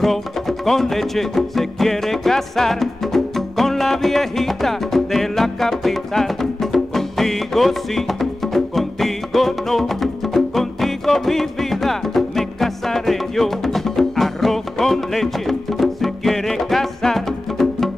con leche se quiere casar con la viejita de la capital. Contigo sí, contigo no, contigo mi vida me casaré yo. Arroz con leche se quiere casar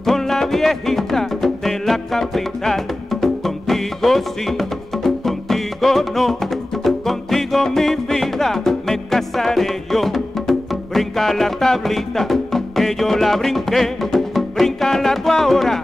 con la viejita de la capital. Contigo sí, contigo no, contigo mi vida me casaré yo. Brinca la tablita que yo la brinqué, bríncala tú ahora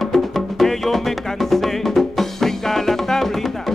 que yo me cansé. Brinca la tablita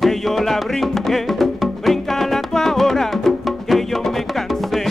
que yo la brinqué, bríncala tú ahora que yo me cansé.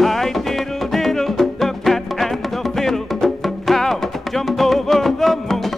I diddle diddle, the cat and the fiddle, the cow jumped over the moon.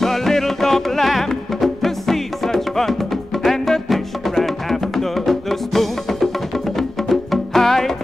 The little dog laughed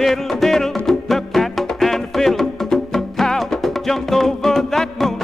diddle diddle, the cat and the fiddle, the cow jumped over that moon.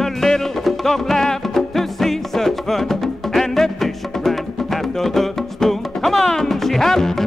The little dog laughed to see such fun, and the dish ran after the spoon. Come on, she hopped.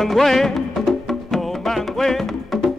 Mangüe, oh mangüe,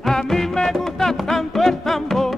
a mí me gusta tanto el tambor.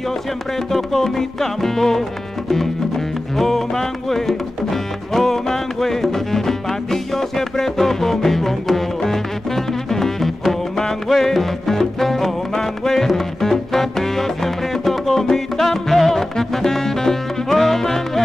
yo siempre toco mi tambor. Oh mangüe, oh mangüe, para yo siempre toco mi bongo. Oh mangüe, oh mangüe, para yo siempre toco mi tambor. Oh mangüe.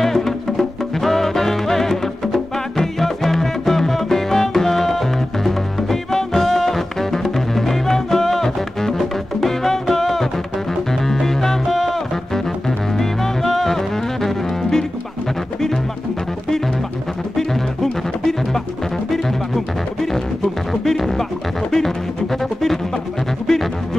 O biriba, o biriba, o biriba, o biriba, o biriba,